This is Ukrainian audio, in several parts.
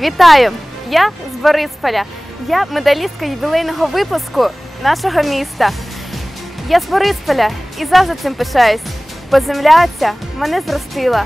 Вітаю! Я з Борисполя. Я медалістка ювілейного випуску нашого міста. Я з Борисполя і завжди цим пишаюсь, бо земля ця мене зростила.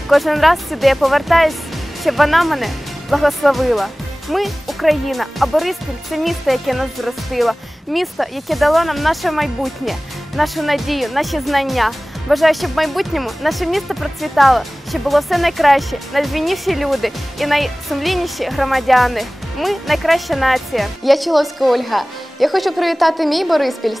Кожен раз сюди я повертаюсь, щоб вона мене благословила. Ми Україна, а Бориспіль це місто, яке нас зростило, місто, яке дало нам наше майбутнє, нашу надію, наші знання. Бажаю, щоб в майбутньому наше місто процвітало, щоб було все найкраще, найзвільніші люди і найсумлінніші громадяни. Ми найкраща нація. Я Чоловська Ольга. Я хочу привітати мій Бориспіль з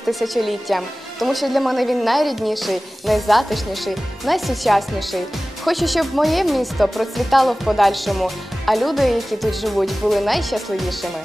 тисячоліттям, тому що для мене він найрідніший, найзатишніший, найсучасніший. Хочу, щоб моє місто процвітало в подальшому, а люди, які тут живуть, були найщасливішими.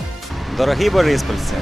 Дорогі бориспільці,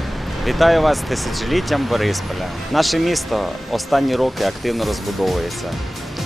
вітаю вас з тисячоліттям Борисполя. Наше місто останні роки активно розбудовується.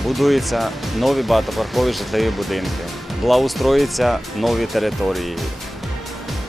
Будуються нові багатоparкові житлові будинки, благоустроюються нові території,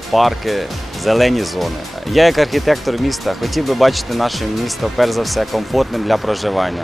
парки, зелені зони. Я, як архітектор міста, хотів би бачити наше місто перш за все комфортним для проживання.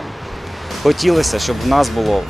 Хотілося, щоб в нас було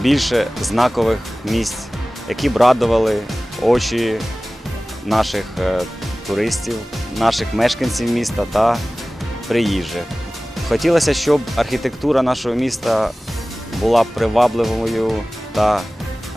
більше знакових місць, які б радували очі наших е, туристів, наших мешканців міста та приїжджих. Хотілося, щоб архітектура нашого міста була привабливою та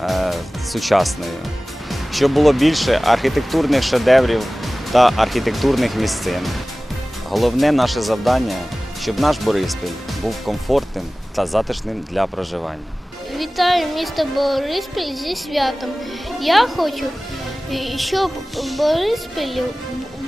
е, сучасною, щоб було більше архітектурних шедеврів та архітектурних місцин. Головне наше завдання, щоб наш Бориспіль був комфортним та затишним для проживання. Вітаю місто Бориспіль зі святом. Я хочу, щоб в Бориспілі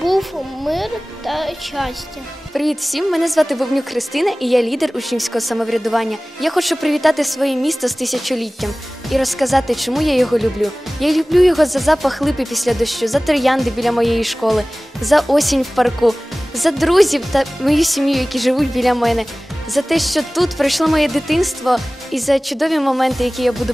був мир та щастя. Привіт всім! Мене звати Вовнюк Христина і я лідер учнівського самоврядування. Я хочу привітати своє місто з тисячоліттям і розказати, чому я його люблю. Я люблю його за запах липи після дощу, за троянди біля моєї школи, за осінь в парку, за друзів та мою сім'ю, які живуть біля мене, за те, що тут пройшло моє дитинство, і за чудові моменти, які я буду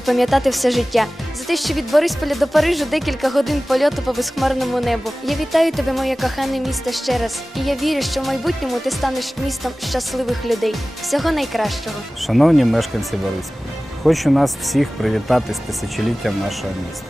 пам'ятати все життя, за те, що від Борисполя до Парижу декілька годин польоту по безхмарному небу. Я вітаю тебе, моє кохане місто, ще раз, і я вірю, що в майбутньому ти станеш містом щасливих людей. Всього найкращого. Шановні мешканці Борисполя, хочу нас всіх привітати з тисячоліттям нашого міста.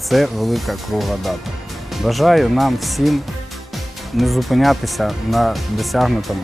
Це велика кругла дата. Бажаю нам всім не зупинятися на досягнутому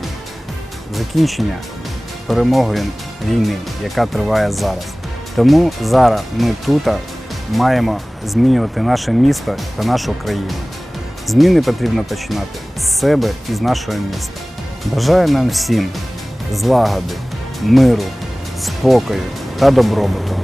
закінчення перемогою війни, яка триває зараз. Тому зараз ми тут маємо змінювати наше місто та нашу країну. Зміни потрібно починати з себе і з нашого міста. Бажаю нам всім злагоди, миру, спокою та добробуту.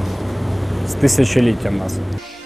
Тисячоліттям нас!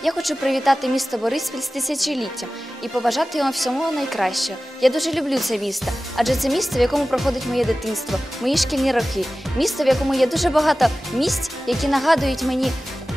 Я хочу привітати місто Бориспіль з тисячоліттям і побажати йому всього найкращого. Я дуже люблю це місто, адже це місто, в якому проходить моє дитинство, мої шкільні роки. Місто, в якому є дуже багато місць, які нагадують мені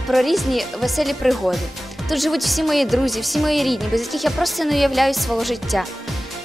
про різні веселі пригоди. Тут живуть всі мої друзі, всі мої рідні, без яких я просто не уявляю свого життя.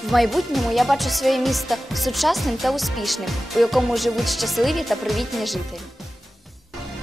В майбутньому я бачу своє місто сучасним та успішним, у якому живуть щасливі та привітні жителі.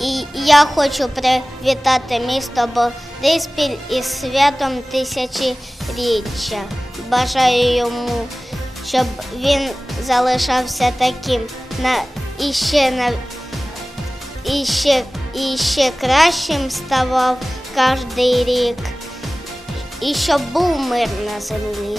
І я хочу привітати місто Бориспіль із святом тисячоріччя. Бажаю йому, щоб він залишався таким на і ще на і ще, і ще кращим ставав кожен рік, і щоб був мир на землі.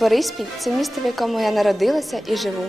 Бориспіль це місто, в якому я народилася і живу.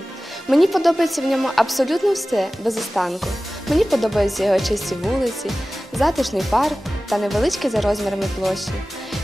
Мені подобається в ньому абсолютно все без останку. Мені подобаються його чисті вулиці, затишний парк та невеличкі за розмірами площі.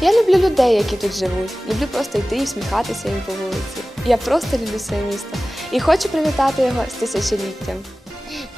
Я люблю людей, які тут живуть. Люблю просто йти і всміхатися їм по вулиці. Я просто люблю своє місто і хочу привітати його з тисячоліттям.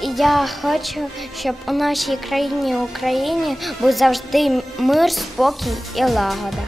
Я хочу, щоб у нашій країні Україні був завжди мир, спокій і лагода.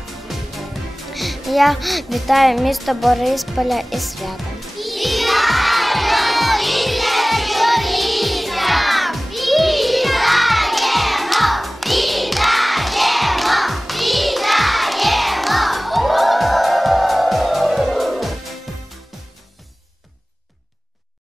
Я вітаю місто Борисполя із святом.